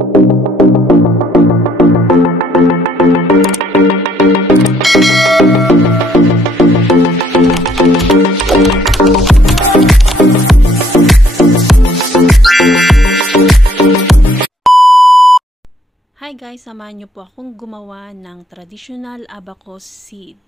Hi guys, samahan niyo po akong gumawa ng traditional abacus seed.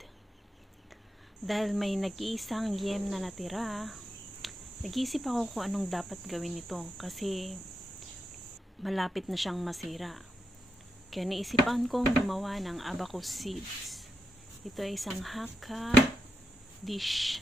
Dahil may nag-iisang yem na natira, nag-iisip ako kung anong dapat gawin nito kasi malapit na siyang masira. Kaya naisipan kong gumawa ng abacus seeds. Ito ay isang haka dish.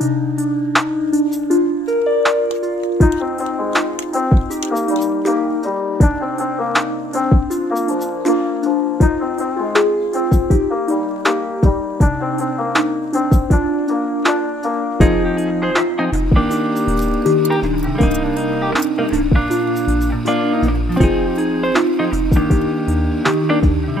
Música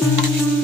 Música